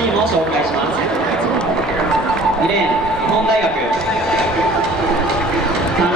チームを紹介します2レーン日本大学3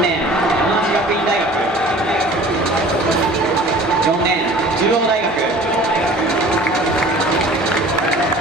レーン山梨学院大学4レーン中央大学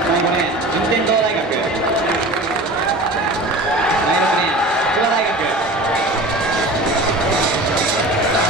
第5レーン順天堂大学第6レーン筑波大学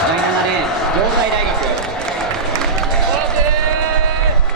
第7レーン城西大学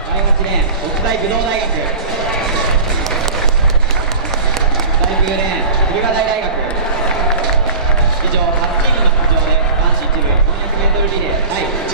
第8レーン国際武道大学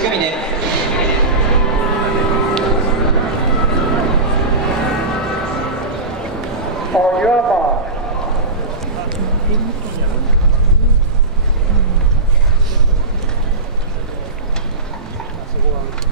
ー第1組です On your mark. Set.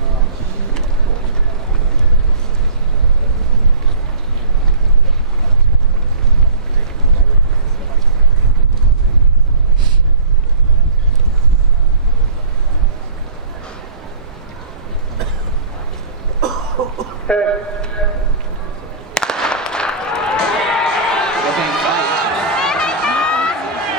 É.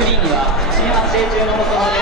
クリーンには新発生中の細まで。